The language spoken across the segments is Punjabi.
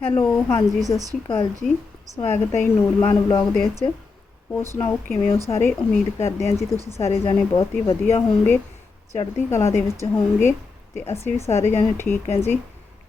ਹੈਲੋ, ਹਾਂਜੀ, ਸਤਿ ਸ਼੍ਰੀ ਅਕਾਲ ਜੀ। ਸਵਾਗਤ ਹੈ ਜੀ ਨੂਰਮਾਨ ਵਲੌਗ ਦੇ ਵਿੱਚ। ਹੋਰ ਸੁਣਾਓ, ਕਿਵੇਂ ਹੋ ਸਾਰੇ? ਉਮੀਦ ਕਰਦੇ ਹਾਂ ਜੀ ਤੁਸੀਂ ਸਾਰੇ ਜਾਣੇ ਬਹੁਤ ਹੀ ਵਧੀਆ ਹੋਵੋਗੇ, ਚੜ੍ਹਦੀ ਕਲਾ ਦੇ ਵਿੱਚ ਹੋਵੋਗੇ ਤੇ ਅਸੀਂ ਵੀ ਸਾਰੇ ਜਾਣੇ ਠੀਕ ਹਾਂ ਜੀ।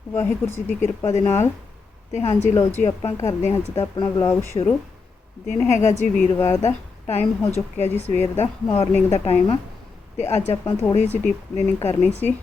ਵਾਹਿਗੁਰੂ ਜੀ ਦੀ ਕਿਰਪਾ ਦੇ ਨਾਲ। ਤੇ ਹਾਂਜੀ, ਲਓ ਜੀ, ਆਪਾਂ ਕਰਦੇ ਹਾਂ ਅੱਜ ਦਾ ਆਪਣਾ ਵਲੌਗ ਸ਼ੁਰੂ। ਦਿਨ ਹੈਗਾ ਜੀ ਵੀਰਵਾਰ ਦਾ ਟਾਈਮ ਹੋ ਚੁੱਕਿਆ ਜੀ ਸਵੇਰ ਦਾ ਮਾਰਨਿੰਗ ਦਾ ਟਾਈਮ ਆ। ਤੇ ਅੱਜ ਆਪਾਂ ਥੋੜੀ ਜਿਹੀ ਡੀਪ ਕਲੀਨਿੰਗ ਕਰਨੀ ਸੀ।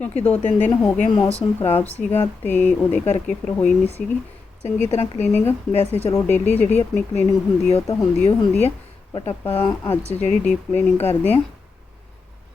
ਕਿਉਂਕਿ ਦੋ ਤਿੰਨ ਦਿਨ ਹੋ ਗਏ ਮੌਸਮ ਖਰਾਬ ਸੀਗਾ ਤੇ ਉਹਦੇ ਕਰਕੇ ਫਿਰ ਹੋਈ ਨਹੀਂ ਸੀਗੀ। ਚੰਗੀ ਤਰ੍ਹਾਂ ਕਲੀਨਿੰਗ ਵੈਸੇ ਚਲੋ ਡੇਲੀ ਜਿਹੜੀ ਆਪਣੀ ਕਲੀਨਿੰਗ ਹੁੰਦੀ ਹੈ ਉਹ ਤਾਂ ਹੁੰਦੀ ਓ ਹੁੰਦੀ ਹੈ ਬਟ ਆਪਾਂ ਅੱਜ ਜਿਹੜੀ ਡੀਪ ਕਲੀਨਿੰਗ ਕਰਦੇ ਹਾਂ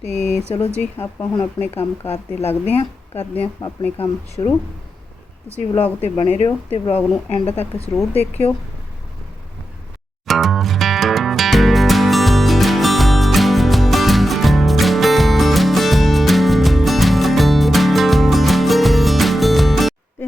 ਤੇ ਚਲੋ ਜੀ, ਆਪਾਂ ਹੁਣ ਆਪਣੇ ਕੰਮ ਕਾਰ ਤੇ ਲੱਗਦੇ ਹਾਂ ਕਰਦੇ ਹਾਂ ਆਪਣੇ ਕੰਮ ਸ਼ੁਰੂ। ਤੁਸੀਂ ਵਲੌਗ ਤੇ ਬਣੇ ਰਹੋ ਤੇ ਵਲੌਗ ਨੂੰ ਐਂਡ ਤੱਕ ਜ਼ਰੂਰ ਦੇਖਿਓ।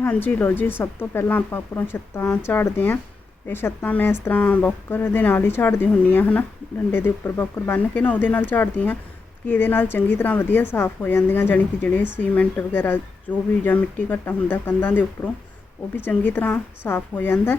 ਹਾਂਜੀ ਲੋ ਜੀ, ਸਭ ਤੋਂ ਪਹਿਲਾਂ ਆਪਾਂ ਉੱਪਰੋਂ ਛੱਤਾਂ ਝਾੜਦੇ ਆਂ ਤੇ ਛੱਤਾਂ ਮੈਂ ਇਸ ਤਰ੍ਹਾਂ ਬੌਕਰ ਦੇ ਨਾਲ ਹੀ ਝਾੜਦੀ ਹੁੰਨੀ ਆ ਹਨਾ? ਡੰਡੇ ਦੇ ਉੱਪਰ ਬੌਕਰ ਬੰਨ੍ਹ ਕੇ ਨਾ ਉਹਦੇ ਨਾਲ ਝਾੜਦੀ ਆ ਕਿ ਇਹਦੇ ਨਾਲ ਚੰਗੀ ਤਰ੍ਹਾਂ ਵਧੀਆ ਸਾਫ਼ ਹੋ ਜਾਂਦੀਆਂ, ਜਾਣੀ ਕਿ ਜਿਹੜੇ ਸੀਮੈਂਟ ਵਗੈਰਾ ਜੋ ਵੀ ਜਾਂ ਮਿੱਟੀ ਘੱਟਾ ਹੁੰਦਾ ਕੰਧਾਂ ਦੇ ਉੱਪਰੋਂ, ਉਹ ਵੀ ਚੰਗੀ ਤਰ੍ਹਾਂ ਸਾਫ਼ ਹੋ ਜਾਂਦਾ।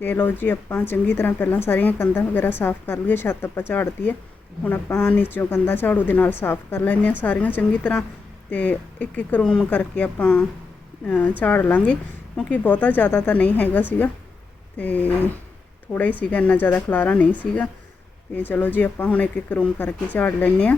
ਤੇ ਲਓ ਜੀ, ਆਪਾਂ ਚੰਗੀ ਤਰ੍ਹਾਂ ਪਹਿਲਾਂ ਸਾਰੀਆਂ ਕੰਧਾਂ ਵਗੈਰਾ ਸਾਫ਼ ਕਰ ਲਈਏ, ਛੱਤ ਆਪਾਂ ਝਾੜਦੀ ਹੈ। ਹੁਣ ਆਪਾਂ ਨੀਚੋਂ ਕੰਧਾਂ ਝਾੜੂ ਦੇ ਨਾਲ ਸਾਫ਼ ਕਰ ਲੈਂਦੇ ਆ ਸਾਰੀਆਂ ਚੰਗੀ ਤਰ੍ਹਾਂ ਤੇ ਇੱਕ ਇੱਕ ਰੂਮ ਕਰਕੇ ਆਪਾਂ ਝਾੜ ਲਾਂਗੇ, ਕਿਉਂਕਿ ਬਹੁਤਾ ਜ਼ਿਆਦਾ ਤਾਂ ਨਹੀਂ ਹੈਗਾ ਸੀਗਾ ਤੇ ਥੋੜਾ ਹੀ ਸੀਗਾ, ਇੰਨਾ ਜ਼ਿਆਦਾ ਖਲਾਰਾ ਨਹੀਂ ਸੀਗਾ। ਤੇ ਚਲੋ ਜੀ, ਆਪਾਂ ਹੁਣ ਇੱਕ ਇੱਕ ਰੂਮ ਕਰਕੇ ਝਾੜ ਲੈਂਦੇ ਆ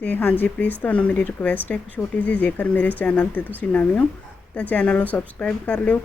ਤੇ ਹਾਂਜੀ ਪਲੀਜ਼ ਤੁਹਾਨੂੰ ਮੇਰੀ ਰਿਕੁਐਸਟ ਹੈ, ਇੱਕ ਛੋਟੀ ਜਿਹੀ, ਜੇਕਰ ਮੇਰੇ ਚੈਨਲ ਤੇ ਤੁਸੀਂ ਨਵੇਂ ਹੋ, ਤਾਂ ਚੈਨਲ ਨੂੰ ਸਬਸਕ੍ਰਾਈਬ ਕਰ ਲਿਓ।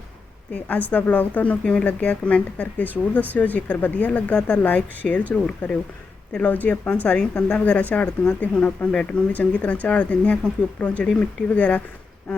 ਤੇ ਅੱਜ ਦਾ ਵਲੌਗ ਤੁਹਾਨੂੰ ਕਿਵੇਂ ਲੱਗਿਆ ਕਮੈਂਟ ਕਰਕੇ ਜ਼ਰੂਰ ਦੱਸਿਓ। ਜੇਕਰ ਵਧੀਆ ਲੱਗਾ, ਤਾਂ ਲਾਈਕ ਸ਼ੇਅਰ ਜ਼ਰੂਰ ਕਰਿਓ। ਤੇ ਲਓ ਜੀ, ਆਪਾਂ ਸਾਰੀਆਂ ਕੰਧਾਂ ਵਗੈਰਾ ਝਾੜਦੀਆਂ ਤੇ ਹੁਣ ਆਪਾਂ ਬੈੱਡ ਨੂੰ ਵੀ ਚੰਗੀ ਤਰ੍ਹਾਂ ਝਾੜ ਦਿੰਦੇ ਹਾਂ, ਕਿਉਂਕਿ ਉੱਪਰੋਂ ਜਿਹੜੀ ਮਿੱਟੀ ਵਗੈਰਾ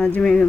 ਜਿਵੇਂ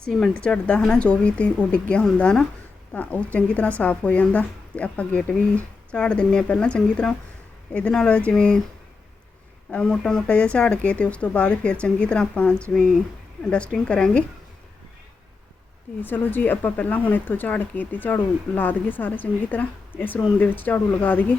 ਸੀਮੈਂਟ ਝੜਦਾ ਹਨਾ, ਜੋ ਵੀ ਤੇ ਉਹ ਡਿੱਗਿਆ ਹੁੰਦਾ ਨਾ, ਤਾਂ ਉਹ ਚੰਗੀ ਤਰ੍ਹਾਂ ਸਾਫ਼ ਹੋ ਜਾਂਦਾ ਤੇ ਆਪਾਂ ਗੇਟ ਵੀ ਝਾੜ ਦਿੰਨੇ ਆ ਪਹਿਲਾਂ ਚੰਗੀ ਤਰ੍ਹਾਂ। ਇਹਦੇ ਨਾਲ ਜਿਵੇਂ ਮੋਟਾ ਮੋਟਾ ਜਿਹਾ ਝਾੜ ਕੇ ਤੇ ਉਸ ਤੋਂ ਬਾਅਦ ਫਿਰ ਚੰਗੀ ਤਰ੍ਹਾਂ ਆਪਾਂ ਜਿਵੇਂ ਡਸਟਿੰਗ ਕਰਾਂਗੇ। ਤੇ ਚਲੋ ਜੀ, ਆਪਾਂ ਪਹਿਲਾਂ ਹੁਣ ਇੱਥੋਂ ਝਾੜ ਕੇ ਤੇ ਝਾੜੂ ਲਾ ਦਈਏ ਸਾਰੇ ਚੰਗੀ ਤਰ੍ਹਾਂ। ਇਸ ਰੂਮ ਦੇ ਵਿੱਚ ਝਾੜੂ ਲਗਾ ਦਈਏ।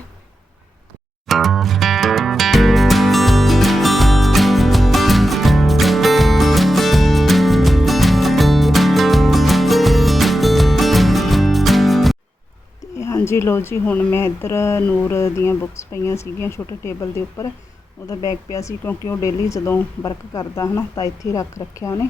ਹਾਂਜੀ ਲੋ ਜੀ, ਹੁਣ ਮੈਂ ਇੱਧਰ ਨੂਰ ਦੀਆਂ ਬੁੱਕਸ ਪਈਆਂ ਸੀਗੀਆਂ ਛੋਟੇ ਟੇਬਲ ਦੇ ਉੱਪਰ। ਉਹਦਾ ਬੈਗ ਪਿਆ ਸੀ ਕਿਉਂਕਿ ਉਹ ਡੇਲੀ ਜਦੋਂ ਵਰਕ ਕਰਦਾ ਹਨਾ, ਤਾਂ ਇੱਥੇ ਹੀ ਰੱਖ ਰੱਖਿਆ ਉਹਨੇ।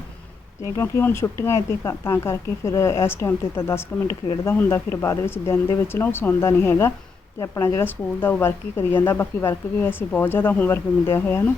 ਤੇ ਕਿਉਂਕਿ ਹੁਣ ਛੁੱਟੀਆਂ ਇੱਥੇ ਕ- ਤਾਂ ਕਰਕੇ ਫਿਰ ਇਸ ਟਾਈਮ ਤੇ ਤਾਂ 10 ਕੁ ਮਿੰਟ ਖੇਡਦਾ ਹੁੰਦਾ, ਫਿਰ ਬਾਅਦ ਵਿੱਚ ਦਿਨ ਦੇ ਵਿੱਚ ਨਾ ਉਹ ਸੌਂਦਾ ਨਹੀਂ ਹੈਗਾ ਤੇ ਆਪਣਾ ਜਿਹੜਾ ਸਕੂਲ ਦਾ ਉਹ ਵਰਕ ਹੀ ਕਰੀ ਜਾਂਦਾ, ਬਾਕੀ ਵਰਕ ਵੀ ਵੈਸੇ ਬਹੁਤ ਜ਼ਿਆਦਾ ਹੋਮਵਰਕ ਮਿਲਿਆ ਹੋਇਆ ਨਾ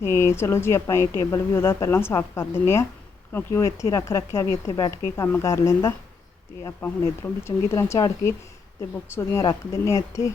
ਤੇ ਚਲੋ ਜੀ, ਆਪਾਂ ਇਹ ਟੇਬਲ ਵੀ ਉਹਦਾ ਪਹਿਲਾਂ ਸਾਫ਼ ਕਰ ਦਿੰਨੇ ਆ ਕਿਉਂਕਿ ਉਹ ਇੱਥੇ ਰੱਖ ਰੱਖਿਆ ਵੀ ਇੱਥੇ ਬੈਠ ਕੇ ਕੰਮ ਕਰ ਲੈਂਦਾ। ਤੇ ਆਪਾਂ ਹੁਣ ਇਧਰੋਂ ਵੀ ਚੰਗੀ ਤਰ੍ਹਾਂ ਝਾੜ ਕੇ ਤੇ ਬੁੱਕਸ ਉਹਦੀਆਂ ਰੱਖ ਦਿੰਨੇ ਆ ਇੱਥੇ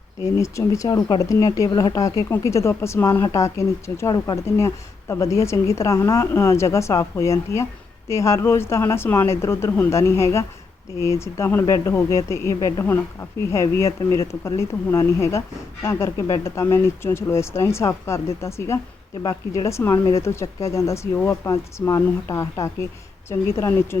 ਤੇ ਨੀਚੋਂ ਵੀ ਝਾੜੂ ਕੱਢ ਦਿੰਨੇ ਆ ਟੇਬਲ ਹਟਾ ਕੇ ਕਿਉਂਕਿ ਜਦੋਂ ਆਪਾਂ ਸਮਾਨ ਹਟਾ ਕੇ ਨੀਚੋਂ ਝਾੜੂ ਕੱਢ ਦਿੰਨੇ ਆ ਤਾਂ ਵਧੀਆ ਚੰਗੀ ਤਰ੍ਹਾਂ ਹਨਾ ਅ, ਜਗ੍ਹਾ ਸਾਫ਼ ਹੋ ਜਾਂਦੀ ਆ ਤੇ ਹਰ ਰੋਜ਼ ਤਾਂ ਹਨਾ ਸਮਾਨ ਇੱਧਰ ਉੱਧਰ ਹੁੰਦਾ ਨਹੀਂ ਹੈਗਾ ਤੇ ਜਿੱਦਾਂ ਹੁਣ ਬੈੱਡ ਹੋ ਗਿਆ ਤੇ ਇਹ ਬੈੱਡ ਹੁਣ ਕਾਫੀ ਹੈਵੀ ਆ ਤੇ ਮੇਰੇ ਤੋਂ ਇਕੱਲੀ ਤੋਂ ਹੋਣਾ ਨਹੀਂ ਹੈਗਾ ਤਾਂ ਕਰਕੇ ਬੈੱਡ ਤਾਂ ਮੈਂ ਨੀਚੋਂ ਚਲੋ ਇਸ ਤਰ੍ਹਾਂ ਹੀ ਸਾਫ਼ ਕਰ ਦਿੱਤਾ ਸੀਗਾ ਤੇ ਬਾਕੀ ਜਿਹੜਾ ਸਮਾਨ ਮੇਰੇ ਤੋਂ ਚੱਕਿਆ ਜਾਂਦਾ ਸੀ ਉਹ ਆਪਾਂ ਸਮਾਨ ਨੂੰ ਹਟਾ ਹਟਾ ਕੇ ਚੰਗੀ ਤਰ੍ਹਾਂ ਨੀਚੋਂ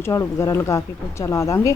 ਝਾੜੂ ਵਗੈਰਾ ਲਗਾ ਕੇ ਪੋਚਾ ਲਾ ਦਾਂਗੇ।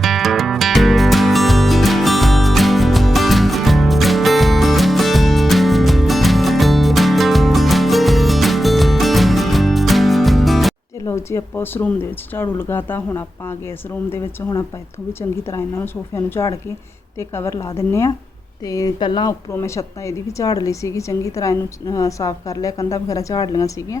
ਲਓ ਜੀ, ਆਪਾਂ ਉਸ ਰੂਮ ਦੇ ਵਿੱਚ ਝਾੜੂ ਲਗਾਤਾ ਹੁਣ ਆਪਾਂ ਆ ਗਏ ਇਸ ਰੂਮ ਦੇ ਵਿੱਚ, ਹੁਣ ਆਪਾਂ ਇੱਥੋਂ ਵੀ ਚੰਗੀ ਤਰ੍ਹਾਂ ਇਹਨਾਂ ਨੂੰ ਸੋਫਿਆਂ ਨੂੰ ਝਾੜ ਕੇ ਤੇ ਕਵਰ ਲਾ ਦਿੰਨੇ ਆ। ਤੇ ਪਹਿਲਾਂ ਉੱਪਰੋਂ ਮੈਂ ਛੱਤਾਂ ਇਹਦੀ ਵੀ ਝਾੜ ਲਈ ਸੀਗੀ, ਚੰਗੀ ਤਰ੍ਹਾਂ ਇਹਨੂੰ ਸਾਫ਼ ਕਰ ਲਿਆ, ਕੰਧਾਂ ਵਗੈਰਾ ਝਾੜ ਲਈਆਂ ਸੀਗੀਆਂ।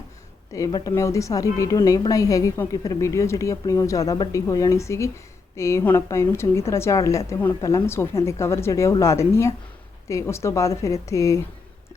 ਤੇ ਬਟ ਮੈਂ ਉਹਦੀ ਸਾਰੀ ਵੀਡੀਓ ਨਹੀਂ ਬਣਾਈ ਹੈਗੀ, ਕਿਉਂਕਿ ਫਿਰ ਵੀਡੀਓ ਜਿਹੜੀ ਆਪਣੀ ਉਹ ਜ਼ਿਆਦਾ ਵੱਡੀ ਹੋ ਜਾਣੀ ਸੀਗੀ। ਤੇ ਹੁਣ ਆਪਾਂ ਇਹਨੂੰ ਚੰਗੀ ਤਰ੍ਹਾਂ ਝਾੜ ਲਿਆ ਤੇ ਹੁਣ ਪਹਿਲਾਂ ਮੈਂ ਸੋਫਿਆਂ ਦੇ ਕਵਰ ਜਿਹੜੇ ਆ ਉਹ ਲਾ ਦਿੰਨੀ ਆ। ਤੇ ਉਸ ਤੋਂ ਬਾਅਦ ਫਿਰ ਇੱਥੇ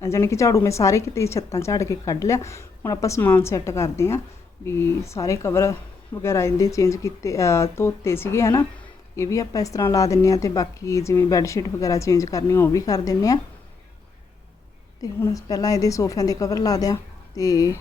ਜਾਣੀ ਕਿ ਝਾੜੂ ਮੈਂ ਸਾਰੇ ਕਿਤੇ ਛੱਤਾਂ ਝਾੜ ਕੇ ਕੱਢ ਲਿਆ। ਹੁਣ ਆਪਾਂ ਸਮਾਨ ਸੈੱਟ ਕਰਦੇ ਆ। ਵੀ ਸਾਰੇ ਕਵਰ ਵਗੈਰਾ ਇਹਦੇ ਚੇਂਜ ਕੀਤੇ ਧੋਤੇ ਸੀਗੇ, ਹਨਾ। ਇਹ ਵੀ ਆਪਾਂ ਇਸ ਤਰ੍ਹਾਂ ਲਾ ਦਿੰਨੇ ਆ ਤੇ ਬਾਕੀ ਜਿਵੇਂ ਬੈੱਡ ਸ਼ੀਟ ਵਗੈਰਾ ਚੇਂਜ ਕਰਨੀ ਉਹ ਵੀ ਕਰ ਦਿੰਨੇ ਆ। ਤੇ ਹੁਣ ਪਹਿਲਾਂ ਇਹਦੇ ਸੋਫਿਆਂ ਦੇ ਕਵਰ ਲਾ ਦਿਆਂ ਤੇ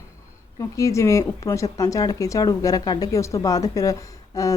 ਕਿਉਂਕਿ ਜਿਵੇਂ ਉੱਪਰੋਂ ਛੱਤਾਂ ਝਾੜ ਕੇ, ਝਾੜੂ ਵਗੈਰਾ ਕੱਢ ਕੇ ਉਸ ਤੋਂ ਬਾਅਦ ਫਿਰ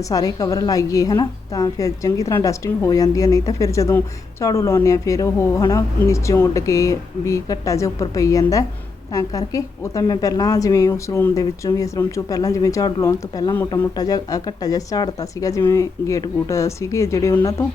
ਸਾਰੇ ਕਵਰ ਲਾਈਏ, ਹਨਾ, ਤਾਂ ਫਿਰ ਚੰਗੀ ਤਰ੍ਹਾਂ ਡਸਟਿੰਗ ਹੋ ਜਾਂਦੀ ਹੈ ਨਹੀਂ ਤਾਂ ਫਿਰ ਜਦੋਂ ਝਾੜੂ ਲਾਉਂਦੇ ਆ, ਫਿਰ ਉਹ, ਹਨਾ, ਨੀਚੋਂ ਉੱਡ ਕੇ ਵੀ ਘੱਟਾ ਜਿਹਾ ਉੱਪਰ ਪਈ ਜਾਂਦਾ। ਤਾਂ ਕਰਕੇ ਉਹ ਤਾਂ ਮੈਂ ਪਹਿਲਾਂ ਜਿਵੇਂ ਉਸ ਰੂਮ ਦੇ ਵਿੱਚੋਂ ਵੀ ਇਸ ਰੂਮ ਚੋਂ ਪਹਿਲਾਂ ਜਿਵੇਂ ਝਾੜੂ ਲਾਉਣ ਤੋਂ ਪਹਿਲਾਂ ਮੋਟਾ ਮੋਟਾ ਜਿਹਾ ਘੱਟਾ ਜਿਹਾ ਝਾੜਤਾ ਸੀਗਾ, ਜਿਵੇਂ ਗੇਟ ਗੂਟ ਸੀਗੇ ਜਿਹੜੇ ਉਹਨਾਂ ਤੋਂ।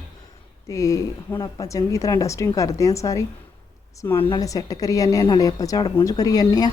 ਤੇ ਹੁਣ ਆਪਾਂ ਚੰਗੀ ਤਰ੍ਹਾਂ ਡਸਟਿੰਗ ਕਰਦੇ ਹਾਂ ਸਾਰੀ। ਸਮਾਨ ਨਾਲੇ ਸੈੱਟ ਕਰੀ ਜਾਂਦੇ ਆ ਨਾਲੇ ਆਪਾਂ ਝਾੜ ਪੂੰਝ ਕਰੀ ਜਾਂਦੇ ਆ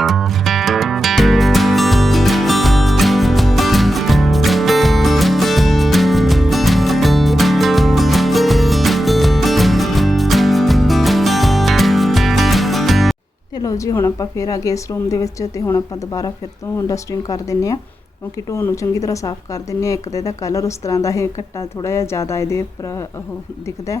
ਲਓ ਜੀ, ਹੁਣ ਆਪਾਂ ਫਿਰ ਆ ਗਏ ਇਸ ਰੂਮ ਦੇ ਵਿੱਚ ਤੇ ਹੁਣ ਆਪਾਂ ਦੁਬਾਰਾ ਫਿਰ ਤੋਂ ਡਸਟਿੰਗ ਕਰ ਦਿੰਨੇ ਆ ਕਿਉਂਕਿ ਢੋਣ ਨੂੰ ਚੰਗੀ ਤਰ੍ਹਾਂ ਸਾਫ਼ ਕਰ ਦਿੰਨੇ ਆ ਇੱਕ ਤਾਂ ਇਹਦਾ ਕਲਰ ਉਸ ਤਰ੍ਹਾਂ ਦਾ ਹੈ, ਘੱਟਾ ਥੋੜਾ ਜਿਹਾ ਜ਼ਿਆਦਾ ਇਹਦੇ ਉੱਪਰ ਉਹ ਦਿਖਦਾ ਹੈ।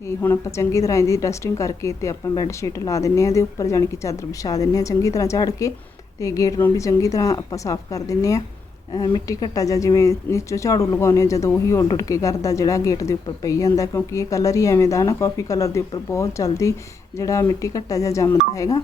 ਤੇ ਹੁਣ ਆਪਾਂ ਚੰਗੀ ਤਰ੍ਹਾਂ ਇਹਦੀ ਡਸਟਿੰਗ ਕਰਕੇ ਤੇ ਆਪਾਂ ਬੈੱਡ ਸ਼ੀਟ ਲਾ ਦਿੰਨੇ ਆ ਇਹਦੇ ਉੱਪਰ ਜਾਣੀ ਕਿ ਚਾਦਰ ਵਿਛਾ ਦਿੰਨੇ ਆ ਚੰਗੀ ਤਰ੍ਹਾਂ ਝਾੜ ਕੇ ਤੇ ਗੇਟ ਨੂੰ ਵੀ ਚੰਗੀ ਤਰ੍ਹਾਂ ਆਪਾਂ ਸਾਫ਼ ਕਰ ਦਿੰਨੇ ਆ ਮਿੱਟੀ ਘੱਟਾ ਜਾਂ ਜਿਵੇਂ ਨੀਚੋਂ ਝਾੜੂ ਲਗਾਉਂਦੇ ਹਾਂ, ਜਦੋਂ ਉਹੀ ਉੱਡ ਉੱਡ ਕੇ ਕਰਦਾ ਜਿਹੜਾ ਗੇਟ ਦੇ ਉੱਪਰ ਪਈ ਜਾਂਦਾ, ਕਿਉਂਕਿ ਇਹ ਕਲਰ ਹੀ ਐਵੇਂ ਦਾ ਨਾ ਕਾਫੀ ਕਲਰ ਦੇ ਉੱਪਰ ਬਹੁਤ ਜਲਦੀ ਜਿਹੜਾ ਮਿੱਟੀ ਘੱਟਾ ਜਿਹਾ ਜੰਮਦਾ ਹੈਗਾ।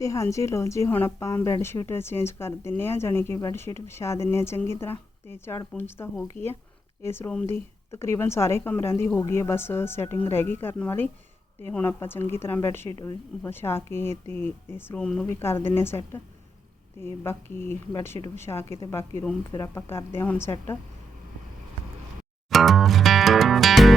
ਤੇ ਹਾਂਜੀ, ਲਓ ਜੀ, ਹੁਣ ਆਪਾਂ ਬੈੱਡ ਸ਼ੀਟ ਚੇਂਜ ਕਰ ਦਿੰਨੇ ਆ ਜਾਣੀ ਕਿ ਬੈੱਡ ਸ਼ੀਟ ਵਿਛਾ ਦਿੰਨੇ ਆ ਚੰਗੀ ਤਰ੍ਹਾਂ, ਤੇ ਝਾੜ ਪੂੰਝ ਤਾਂ ਹੋ ਗਈ ਆ। ਇਸ ਰੂਮ ਦੀ ਤਕਰੀਬਨ ਸਾਰੇ ਕਮਰਿਆਂ ਦੀ ਹੋ ਗਈ ਹੈ ਬਸ ਸੈਟਿੰਗ ਰਹਿ ਗਈ ਕਰਨ ਵਾਲੀ। ਤੇ ਹੁਣ ਆਪਾਂ ਚੰਗੀ ਤਰ੍ਹਾਂ ਬੈੱਡ ਸ਼ੀਟ ਵਿਛਾ ਕੇ ਤੇ ਇਸ ਰੂਮ ਨੂੰ ਵੀ ਕਰ ਦਿੰਨੇ ਸੈੱਟ ਤੇ ਬਾਕੀ ਬੈੱਡਸ਼ੀਟ ਵਿਛਾ ਕੇ ਤੇ ਬਾਕੀ ਰੂਮ ਫਿਰ ਆਪਾਂ ਕਰਦੇ ਹਾਂ ਹੁਣ ਸੈੱਟ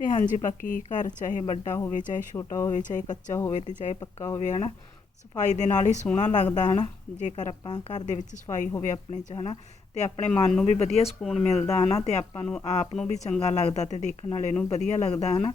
ਤੇ ਹਾਂਜੀ, ਬਾਕੀ ਘਰ ਚਾਹੇ ਵੱਡਾ ਹੋਵੇ, ਚਾਹੇ ਛੋਟਾ ਹੋਵੇ, ਚਾਹੇ ਕੱਚਾ ਹੋਵੇ ਤੇ ਚਾਹੇ ਪੱਕਾ ਹੋਵੇ, ਹਨਾ? ਸਫ਼ਾਈ ਦੇ ਨਾਲ ਹੀ ਸੋਹਣਾ ਲੱਗਦਾ, ਹਨਾ? ਜੇਕਰ ਆਪਾਂ ਘਰ ਦੇ ਵਿੱਚ ਸਫ਼ਾਈ ਹੋਵੇ ਆਪਣੇ 'ਚ, ਹਨਾ? ਤੇ ਆਪਣੇ ਮਨ ਨੂੰ ਵੀ ਵਧੀਆ ਸਕੂਨ ਮਿਲਦਾ, ਹਨਾ? ਤੇ ਆਪਾਂ ਨੂੰ, ਆਪ ਨੂੰ ਵੀ ਚੰਗਾ ਲੱਗਦਾ ਤੇ ਦੇਖਣ ਵਾਲੇ ਨੂੰ ਵਧੀਆ ਲੱਗਦਾ, ਹਨਾ?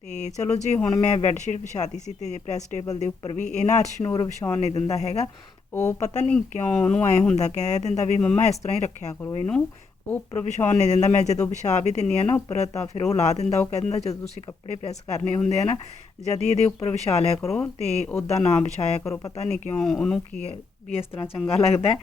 ਤੇ ਚਲੋ ਜੀ, ਹੁਣ ਮੈਂ ਬੈੱਡ ਸ਼ੀਟ ਵਿਛਾਤੀ ਸੀ ਤੇ ਪ੍ਰੈਸ ਟੇਬਲ ਦੇ ਉੱਪਰ ਵੀ, ਇਹ ਨਾ ਅਰਸ਼ ਅਰਸ਼ਨੂਰ ਵਿਛਾਉਣ ਨਹੀਂ ਦਿੰਦਾ ਹੈਗਾ। ਉਹ ਪਤਾ ਨਹੀਂ ਕਿਉਂ ਉਹਨੂੰ ਐ ਹੁੰਦਾ, ਕਹਿ ਦਿੰਦਾ ਵੀ ਮੰਮਾ ਇਸ ਤਰ੍ਹਾਂ ਹੀ ਰੱਖਿਆ ਕਰੋ ਇਹਨੂੰ। ਉਹ ਉੱਪਰ ਵਿਛਾਉਣ ਨਹੀਂ ਦਿੰਦਾ। ਮੈਂ ਜਦੋਂ ਵਿਛਾ ਵੀ ਦਿੰਨੀ ਆ ਨਾ ਉੱਪਰ ਤਾਂ ਫਿਰ ਉਹ ਲਾ ਦਿੰਦਾ। ਉਹ ਕਹਿੰਦਾ ਜਦੋਂ ਤੁਸੀਂ ਕੱਪੜੇ ਪ੍ਰੈਸ ਕਰਨੇ ਹੁੰਦੇ ਆ ਨਾ ਜਦ ਹੀ ਇਹਦੇ ਉੱਪਰ ਵਿਛਾ ਲਿਆ ਕਰੋ ਤੇ ਉੱਦਾਂ ਨਾ ਵਿਛਾਇਆ ਕਰੋ। ਪਤਾ ਨਹੀਂ ਕਿਉਂ ਉਹਨੂੰ ਕੀ ਹੈ ਵੀ ਇਸ ਤਰ੍ਹਾਂ ਚੰਗਾ ਲੱਗਦਾ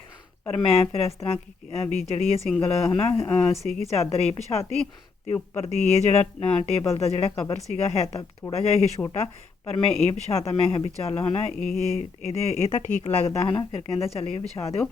ਪਰ ਮੈਂ ਫਿਰ ਇਸ ਤਰ੍ਹਾਂ ਕੀ ਵੀ ਜਿਹੜੀ ਇਹ ਸਿੰਗਲ ਹਨਾ ਅ, ਸੀਗੀ ਚਾਦਰ ਇਹ ਵਿਛਾਤੀ ਤੇ ਉੱਪਰ ਦੀ ਇਹ ਜਿਹੜਾ ਟੇਬਲ ਦਾ ਜਿਹੜਾ ਕਵਰ ਸੀਗਾ ਹੈ ਤਾਂ ਥੋੜਾ ਜਿਹਾ ਇਹ ਛੋਟਾ ਪਰ ਮੈਂ ਇਹ ਵਿਛਾਤਾ। ਮੈਂ ਕਿਹਾ ਵੀ ਚੱਲ ਹਨਾ ਇਹ ਇਹਦੇ ਇਹ ਤਾਂ ਠੀਕ ਲੱਗਦਾ ਹਨਾ। ਫਿਰ ਕਹਿੰਦਾ ਚੱਲ ਇਹ ਵਿਛਾ ਦਿਓ।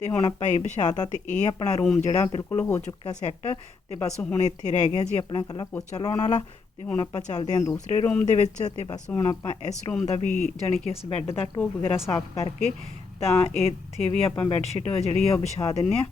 ਤੇ ਹੁਣ ਆਪਾਂ ਇਹ ਵਿਛਾਤਾ ਤੇ ਇਹ ਆਪਣਾ ਰੂਮ ਜਿਹੜਾ ਬਿਲਕੁਲ ਹੋ ਚੁੱਕਾ ਸੈੱਟ ਤੇ ਬਸ ਹੁਣ ਇੱਥੇ ਰਹਿ ਗਿਆ ਜੀ ਆਪਣਾ ਕੱਲਾ ਪੋਚਾ ਲਾਉਣ ਵਾਲਾ ਤੇ ਹੁਣ ਆਪਾਂ ਚੱਲਦੇ ਹਾਂ ਦੂਸਰੇ ਰੂਮ ਦੇ ਵਿੱਚ ਤੇ ਬਸ ਹੁਣ ਆਪਾਂ ਇਸ ਰੂਮ ਦਾ ਵੀ ਜਾਣੀ ਕਿ ਇਸ ਬੈੱਡ ਦਾ ਢੋ ਵਗੈਰਾ ਸਾਫ਼ ਕਰਕੇ ਤਾਂ ਇੱਥੇ ਵੀ ਆਪਾਂ ਬੈੱਡ ਸ਼ੀਟ ਜਿਹੜੀ ਆ ਉਹ ਵਿਛਾ ਦਿੰਨੇ ਆ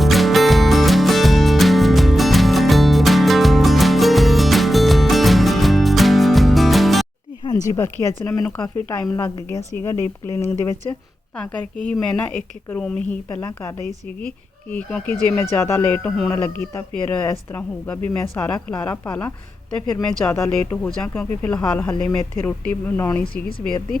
ਹਾਂਜੀ, ਬਾਕੀ ਅੱਜ ਨਾ ਮੈਨੂੰ ਕਾਫੀ ਟਾਈਮ ਲੱਗ ਗਿਆ ਸੀਗਾ ਡੀਪ ਕਲੀਨਿੰਗ ਦੇ ਵਿੱਚ। ਤਾਂ ਕਰਕੇ ਹੀ ਮੈਂ ਨਾ ਇੱਕ ਇੱਕ ਰੂਮ ਹੀ ਪਹਿਲਾਂ ਕਰ ਰਹੀ ਸੀਗੀ ਕਿ ਕਿਉਂਕਿ ਜੇ ਮੈਂ ਜ਼ਿਆਦਾ ਲੇਟ ਹੋਣ ਲੱਗੀ ਤਾਂ ਫਿਰ ਇਸ ਤਰ੍ਹਾਂ ਹੋਊਗਾ ਵੀ ਮੈਂ ਸਾਰਾ ਖਲਾਰਾ ਪਾ ਲਾਂ ਤੇ ਫਿਰ ਮੈਂ ਜ਼ਿਆਦਾ ਲੇਟ ਹੋ ਜਾ ਕਿਉਂਕਿ ਫਿਲਹਾਲ ਹੱਲੇ ਮੈਂ ਇੱਥੇ ਰੋਟੀ ਬਣਾਉਣੀ ਸੀਗੀ ਸਵੇਰ ਦੀ।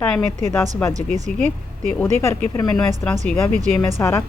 ਟਾਈਮ ਇੱਥੇ 10 ਵੱਜ ਗਏ ਸੀਗੇ ਤੇ ਉਹਦੇ ਕਰਕੇ ਫਿਰ ਮੈਨੂੰ ਇਸ ਤਰ੍ਹਾਂ ਸੀਗਾ ਵੀ ਜੇ ਮੈਂ ਸਾਰਾ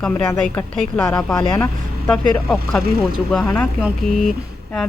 ਕਮਰਿਆਂ ਦਾ ਇਕੱਠਾ ਹੀ ਖਲਾਰਾ ਪਾ ਲਿਆ ਨਾ ਤਾਂ ਫਿਰ ਔਖਾ ਵੀ ਹੋ ਜਾਊਗਾ, ਹਨਾ? ਕਿਉਂਕਿ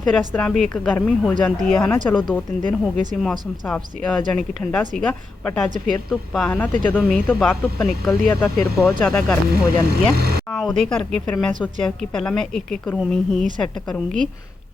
ਫਿਰ ਇਸ ਤਰ੍ਹਾਂ ਵੀ ਇੱਕ ਗਰਮੀ ਹੋ ਜਾਂਦੀ ਹੈ ਹਨਾ? ਚਲੋ ਦੋ ਤਿੰਨ ਦਿਨ ਹੋ ਗਏ ਸੀ ਮੌਸਮ ਸਾਫ਼ ਸੀ ਅ, ਜਾਣੀ ਕਿ ਠੰਡਾ ਸੀਗਾ ਬਟ ਅੱਜ ਫਿਰ ਧੁੱਪ ਆ ਹਨਾ? ਤੇ ਜਦੋਂ ਮੀਂਹ ਤੋਂ ਬਾਅਦ ਧੁੱਪ ਨਿਕਲਦੀ ਆ ਤਾਂ ਫਿਰ ਬਹੁਤ ਜ਼ਿਆਦਾ ਗਰਮੀ ਹੋ ਜਾਂਦੀ ਹੈ। ਤਾਂ ਉਹਦੇ ਕਰਕੇ ਫਿਰ ਮੈਂ ਸੋਚਿਆ ਕਿ ਪਹਿਲਾਂ ਮੈਂ ਇੱਕ ਇੱਕ ਰੂਮ ਹੀ ਸੈੱਟ ਕਰੂੰਗੀ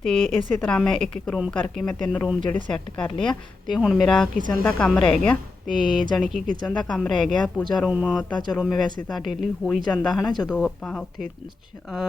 ਤੇ ਇਸੇ ਤਰ੍ਹਾਂ ਮੈਂ ਇੱਕ ਇੱਕ ਰੂਮ ਕਰਕੇ ਮੈਂ ਤਿੰਨ ਰੂਮ ਜਿਹੜੇ ਸੈੱਟ ਕਰ ਲਿਆ ਤੇ ਹੁਣ ਮੇਰਾ ਕਿਚਨ ਦਾ ਕੰਮ ਰਹਿ ਗਿਆ ਤੇ ਜਾਣੀ ਕਿ ਕਿਚਨ ਦਾ ਕੰਮ ਰਹਿ ਗਿਆ ਪੂਜਾ ਰੂਮ ਤਾਂ ਚਲੋ ਮੈਂ ਵੈਸੇ ਤਾਂ ਡੇਲੀ ਹੋ ਹੀ ਜਾਂਦਾ ਹਨਾ? ਜਦੋਂ ਆਪਾਂ ਉੱਥੇ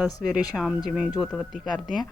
ਸਵੇਰੇ ਸ਼ਾਮ ਜਿਵੇਂ ਜੋਤਵੱਤੀ ਕਰਦੇ ਆ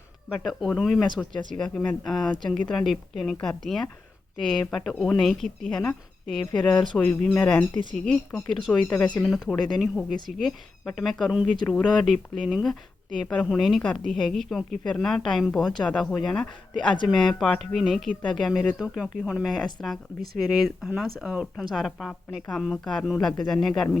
ਬਟ ਉਹਨੂੰ ਵੀ ਮੈਂ ਸੋਚਿਆ ਸੀਗਾ ਕਿ ਮੈਂ ਚੰਗੀ ਤਰ੍ਹਾਂ ਡੀਪ ਕਲੀਨਿੰਗ ਕਰਦੀ ਆ ਤੇ ਬਟ ਉਹ ਨਹੀਂ ਕੀਤੀ, ਹੈ ਨਾ? ਤੇ ਫਿਰ ਰਸੋਈ ਵੀ ਮੈਂ ਰਹਿਣਤੀ ਸੀਗੀ, ਕਿਉਂਕਿ ਰਸੋਈ ਤਾਂ ਵੈਸੇ ਮੈਨੂੰ ਥੋੜੇ ਦਿਨ ਹੀ ਹੋ ਗਏ ਸੀਗੇ। ਬਟ ਮੈਂ ਕਰੂੰਗੀ ਜ਼ਰੂਰ ਡੀਪ ਕਲੀਨਿੰਗ ਤੇ ਪਰ ਹੁਣੇ ਨਹੀਂ ਕਰਦੀ ਹੈਗੀ, ਕਿਉਂਕਿ ਫਿਰ ਨਾ ਟਾਈਮ ਬਹੁਤ ਜ਼ਿਆਦਾ ਹੋ ਜਾਣਾ। ਤੇ ਅੱਜ ਮੈਂ ਪਾਠ ਵੀ ਨਹੀਂ ਕੀਤਾ ਗਿਆ ਮੇਰੇ ਤੋਂ, ਕਿਉਂਕਿ ਹੁਣ ਮੈਂ ਇਸ ਤਰ੍ਹਾਂ ਵੀ ਸਵੇਰੇ ਹਨਾ ਸ- ਉੱਠਣ ਸਾਰ ਆਪਾਂ ਆਪਣੇ ਕੰਮ ਕਾਰ ਨੂੰ ਲੱਗ ਜਾਂਦੇ ਹਾਂ ਗਰਮੀ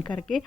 ਕਰਕੇ।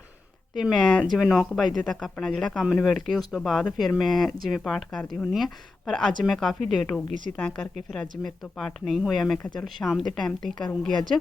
ਤੇ ਮੈਂ ਜਿਵੇਂ 9 ਕੁ ਵਜੇ ਤੱਕ ਆਪਣਾ ਜਿਹੜਾ ਕੰਮ ਨਿਬੇੜ ਕੇ ਉਸ ਤੋਂ ਬਾਅਦ ਫਿਰ ਮੈਂ ਜਿਵੇਂ ਪਾਠ ਕਰਦੀ ਹੁੰਨੀ ਆ ਪਰ ਅੱਜ ਮੈਂ ਕਾਫੀ ਲੇਟ ਹੋ ਗਈ ਸੀ, ਤਾਂ ਕਰਕੇ ਫਿਰ ਅੱਜ ਮੇਰੇ ਤੋਂ ਪਾਠ ਨਹੀਂ ਹੋਇਆ। ਮੈਂ ਕਿਹਾ ਚਲੋ ਸ਼ਾਮ ਦੇ ਟਾਈਮ ਤੇ ਹੀ ਕਰੂੰਗੀ ਅੱਜ।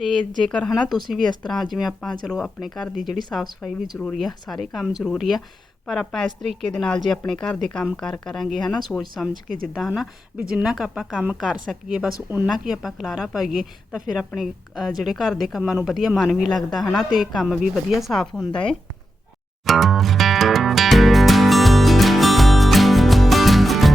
ਤੇ ਜੇਕਰ ਹਨਾ ਤੁਸੀਂ ਵੀ ਇਸ ਤਰ੍ਹਾਂ ਜਿਵੇਂ ਆਪਾਂ ਚਲੋ ਆਪਣੇ ਘਰ ਦੀ ਜਿਹੜੀ ਸਾਫ਼ ਸਫ਼ਾਈ ਵੀ ਜ਼ਰੂਰੀ ਆ, ਸਾਰੇ ਕੰਮ ਜ਼ਰੂਰੀ ਆ ਪਰ ਆਪਾਂ ਇਸ ਤਰੀਕੇ ਦੇ ਨਾਲ ਜੇ ਆਪਣੇ ਘਰ ਦੇ ਕੰਮ ਕਾਰ ਕਰਾਂਗੇ, ਹਨਾ, ਸੋਚ ਸਮਝ ਕੇ ਜਿੱਦਾਂ, ਹਨਾ, ਵੀ ਜਿੰਨਾ ਕੁ ਆਪਾਂ ਕੰਮ ਕਰ ਸਕੀਏ, ਬਸ ਉਨਾ ਕੀ ਆਪਾਂ ਖਲਾਰਾ ਪਾਈਏ, ਤਾਂ ਫਿਰ ਆਪਣੇ ਜਿਹੜੇ ਘਰ ਦੇ ਕੰਮਾਂ ਨੂੰ ਵਧੀਆ ਮਨ ਵੀ ਲੱਗਦਾ, ਹਨਾ, ਤੇ ਕੰਮ ਵੀ ਵਧੀਆ ਸਾਫ਼ ਹੁੰਦਾ ਏ।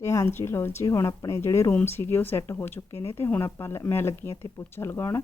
ਤੇ ਹਾਂਜੀ, ਲਓ ਜੀ, ਹੁਣ ਆਪਣੇ ਜਿਹੜੇ ਰੂਮ ਸੀਗੇ, ਉਹ ਸੈੱਟ ਹੋ ਚੁੱਕੇ ਨੇ, ਤੇ ਹੁਣ ਆਪਾਂ ਮੈਂ ਲੱਗੀ ਇੱਥੇ ਪੋਚਾ ਲਗਾਉਣ।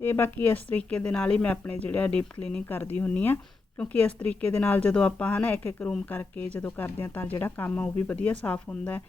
ਤੇ ਬਾਕੀ ਇਸ ਤਰੀਕੇ ਦੇ ਨਾਲ ਹੀ ਮੈਂ ਆਪਣੇ ਜਿਹੜਾ ਡੀਪ ਕਲੀਨਿੰਗ ਕਰਦੀ ਹੁੰਨੀ ਆ, ਕਿਉਂਕਿ ਇਸ ਤਰੀਕੇ ਦੇ ਨਾਲ ਜਦੋਂ ਆਪਾਂ ਹਨਾ ਇੱਕ ਇੱਕ ਰੂਮ ਕਰਕੇ ਜਦੋਂ ਕਰਦੇ ਆ ਤਾਂ ਜਿਹੜਾ ਕੰਮ ਆ ਉਹ ਵੀ ਵਧੀਆ ਸਾਫ਼ ਹੁੰਦਾ ਹੈ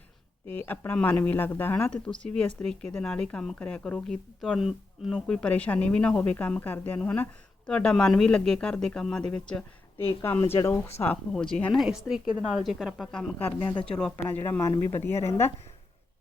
ਤੇ ਆਪਣਾ ਮਨ ਵੀ ਲੱਗਦਾ ਹਨਾ, ਤੇ ਤੁਸੀਂ ਵੀ ਇਸ ਤਰੀਕੇ ਦੇ ਨਾਲ ਹੀ ਕੰਮ ਕਰਿਆ ਕਰੋ ਕਿ ਤੁਹਾਨੂੰ ਕੋਈ ਪਰੇਸ਼ਾਨੀ ਵੀ ਨਾ ਹੋਵੇ ਕੰਮ ਕਰਦਿਆਂ ਨੂੰ ਹਨਾ, ਤੁਹਾਡਾ ਮਨ ਵੀ ਲੱਗੇ ਘਰ ਦੇ ਕੰਮਾਂ ਦੇ ਵਿੱਚ ਤੇ ਕੰਮ ਜਿਹੜਾ ਉਹ ਸਾਫ਼ ਹੋ ਜੇ ਹਨਾ, ਇਸ ਤਰੀਕੇ ਦੇ ਨਾਲ ਜੇਕਰ ਆਪਾਂ ਕੰਮ ਕਰਦੇ ਹਾਂ ਤਾਂ ਚਲੋ ਆਪਣਾ ਜਿਹੜਾ ਮਨ ਵੀ ਵਧੀਆ ਰਹਿੰਦਾ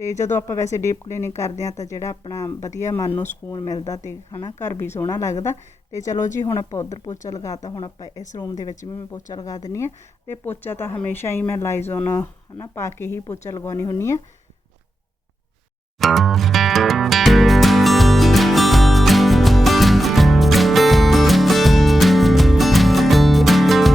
ਤੇ ਜਦੋਂ ਆਪਾਂ ਵੈਸੇ ਡੀਪ ਕਲੀਨਿੰਗ ਕਰਦੇ ਹਾਂ ਤਾਂ ਜਿਹੜਾ ਆਪਣਾ ਵਧੀਆ ਮਨ ਨੂੰ ਸਕੂਨ ਮਿਲਦਾ ਤੇ ਹਨਾ, ਘਰ ਵੀ ਸੋਹਣਾ ਲੱਗਦਾ। ਤੇ ਚਲੋ ਜੀ, ਹੁਣ ਆਪਾਂ ਉਧਰ ਪੋਚਾ ਲਗਾਤਾ ਹੁਣ ਆਪਾਂ ਇਸ ਰੂਮ ਦੇ ਵਿੱਚ ਵੀ ਮੈਂ ਪੋਚਾ ਲਗਾ ਦਿੰਨੀ ਆ ਤੇ ਪੋਚਾ ਤਾਂ ਹਮੇਸ਼ਾ ਹੀ ਮੈਂ ਲਾਈਜ਼ੋਨ ਹਨਾ ਪਾ ਕੇ ਹੀ ਪੋਚਾ ਲਗਾਉਣੀ ਹੁੰਨੀ ਆ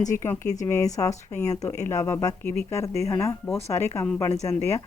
ਹਾਂਜੀ, ਕਿਉਂਕਿ ਜਿਵੇਂ ਸਾਫ਼ ਸਫਾਈਆਂ ਤੋਂ ਇਲਾਵਾ ਬਾਕੀ ਵੀ ਘਰ ਦੇ ਹਨਾ, ਬਹੁਤ ਸਾਰੇ ਕੰਮ ਬਣ ਜਾਂਦੇ ਆ।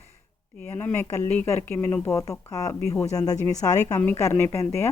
ਤੇ ਹਨਾ, ਮੈਂ ਇਕੱਲੀ ਕਰਕੇ ਮੈਨੂੰ ਬਹੁਤ ਔਖਾ ਵੀ ਹੋ ਜਾਂਦਾ, ਜਿਵੇਂ ਸਾਰੇ ਕੰਮ ਹੀ ਕਰਨੇ ਪੈਂਦੇ ਆ।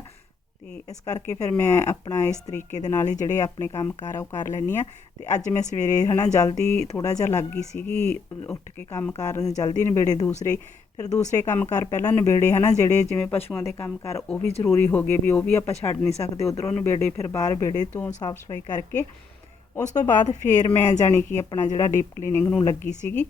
ਤੇ ਇਸ ਕਰਕੇ ਫਿਰ ਮੈਂ ਆਪਣਾ ਇਸ ਤਰੀਕੇ ਦੇ ਨਾਲ ਹੀ ਜਿਹੜੇ ਆਪਣੇ ਕੰਮ ਕਾਰ ਆ, ਉਹ ਕਰ ਲੈਂਦੀ ਆ। ਤੇ ਅੱਜ ਮੈਂ ਸਵੇਰੇ ਹਨਾ, ਜਲਦੀ ਥੋੜਾ ਜਿਹਾ ਲੱਗ ਗਈ ਸੀਗੀ, ਉੱਠ ਕੇ ਕੰਮ ਕਾਰ, ਜਲਦੀ ਨਿਬੇੜੇ ਦੂਸਰੇ। ਫਿਰ ਦੂਸਰੇ ਕੰਮ ਕਾਰ ਪਹਿਲਾਂ ਨਿਬੇੜੇ ਹਨਾ, ਜਿਹੜੇ ਜਿਵੇਂ ਪਸ਼ੂਆਂ ਦੇ ਕੰਮ ਕਾਰ, ਉਹ ਵੀ ਜ਼ਰੂਰੀ ਹੋ ਗਏ ਵੀ ਉਹ ਵੀ ਆਪਾਂ ਛੱਡ ਨਹੀਂ ਸਕਦੇ। ਉਧਰੋਂ ਨਿਬੇੜੇ, ਫਿਰ ਬਾਹਰ ਵਿਹੜੇ ਤੋਂ ਸਾਫ਼ ਸਫ਼ਾਈ ਕਰਕੇ ਉਸ ਤੋਂ ਬਾਅਦ ਫਿਰ ਮੈਂ ਜਾਣੀ ਕਿ ਆਪਣਾ ਜਿਹੜਾ ਡੀਪ ਕਲੀਨਿੰਗ ਨੂੰ ਲੱਗੀ ਸੀਗੀ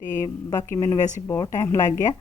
ਤੇ ਬਾਕੀ ਮੈਨੂੰ ਵੈਸੇ ਬਹੁਤ ਟਾਈਮ ਲੱਗ ਗਿਆ।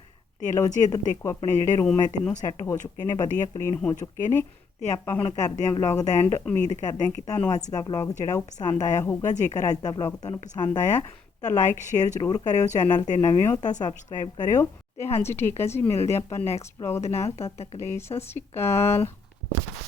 ਤੇ ਲਓ ਜੀ, ਇੱਧਰ ਦੇਖੋ ਆਪਣੇ ਜਿਹੜੇ ਰੂਮ ਹੈ, ਤਿੰਨੋਂ ਸੈੱਟ ਹੋ ਚੁੱਕੇ ਨੇ, ਵਧੀਆ ਕਲੀਨ ਹੋ ਚੁੱਕੇ ਨੇ। ਤੇ ਆਪਾਂ ਹੁਣ ਕਰਦੇ ਹਾਂ ਵਲੌਗ ਦਾ ਐਂਡ ਉਮੀਦ ਕਰਦੇ ਹਾਂ ਕਿ ਤੁਹਾਨੂੰ ਅੱਜ ਦਾ ਵਲੌਗ ਜਿਹੜਾ ਉਹ ਪਸੰਦ ਆਇਆ ਹੋਊਗਾ। ਜੇਕਰ ਅੱਜ ਦਾ ਵਲੌਗ ਤੁਹਾਨੂੰ ਪਸੰਦ ਆਇਆ, ਤਾਂ ਲਾਈਕ ਸ਼ੇਅਰ ਜ਼ਰੂਰ ਕਰਿਓ ਚੈਨਲ ਤੇ ਨਵੇਂ ਹੋ ਤਾਂ ਸਬਸਕ੍ਰਾਈਬ ਕਰਿਓ। ਤੇ ਹਾਂਜੀ, ਠੀਕ ਹੈ ਜੀ, ਮਿਲਦੇ ਹਾਂ ਆਪਾਂ ਨੈਕਸਟ ਵਲੌਗ ਦੇ ਨਾਲ। ਤਦ ਤੱਕ ਲਈ ਸਤਿ ਸ਼੍ਰੀ ਅਕਾਲ।